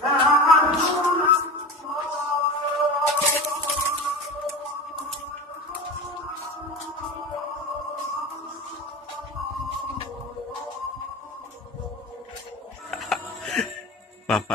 Bapak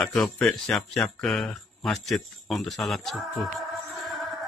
Gopek siap-siap ke masjid untuk salat subuh.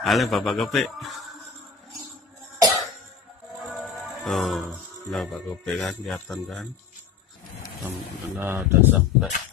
Halo Bapak Gopek. Oh, nah Bapak Gopek kan kelihatan kan. Nah, udah sampai.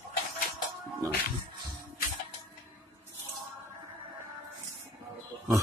Oh,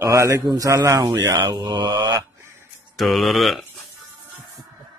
Waalaikumsalam ya Allah. Dulur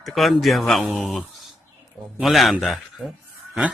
tekon dia pakmu. Mulai anda? Hah?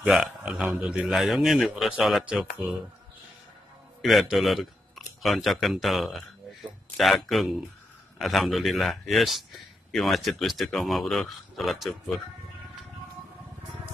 Enggak, alhamdulillah. Yang ini bro sholat coba. Kira dulur konco kental. Cagung. Alhamdulillah. Yes. Di masjid istiqomah bro. Sholat coba.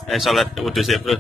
Eh sholat wudhu sih bro.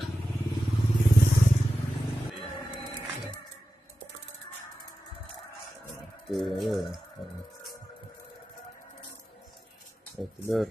Eh, telur.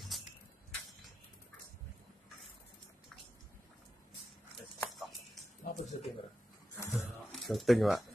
Syuting, Pak.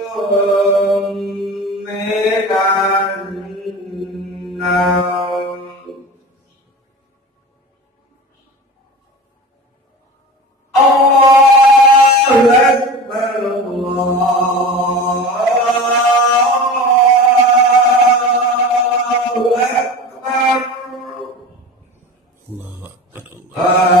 Uh,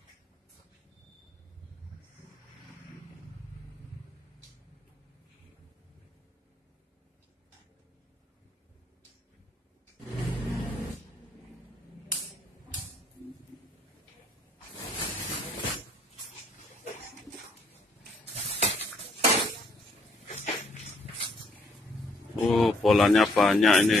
bolanya banyak ini.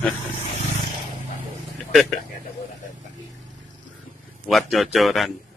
Buat cocoran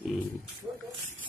Hmm.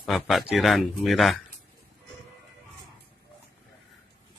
Bapak Ciran Mirah.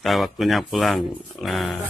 Kita waktunya pulang. Nah.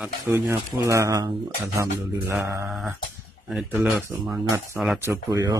Waktunya pulang. Alhamdulillah. Itu loh semangat salat subuh yo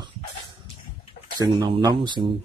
sing nom nom sing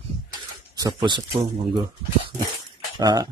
sepuh sepuh monggo. Pak.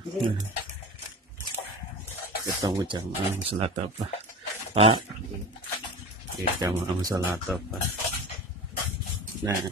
Ketemu jamaah salat apa? Pak. Jamaah salat apa? Nah.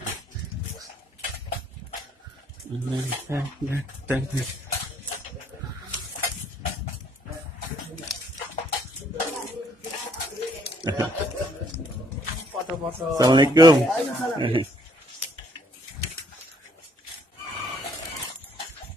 Assalamualaikum.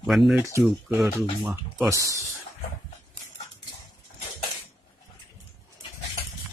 Menuju ke rumah kos.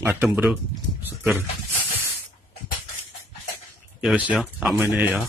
Adem bro, seger. Ya ya, samene ya.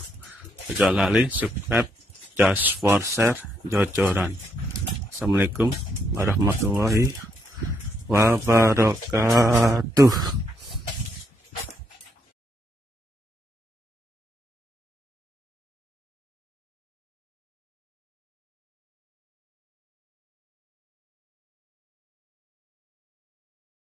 Aja lali subscribe just for share jojoran. Assalamualaikum warahmatullahi wabarakatuh.